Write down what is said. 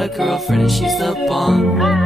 a girlfriend and she's the bomb.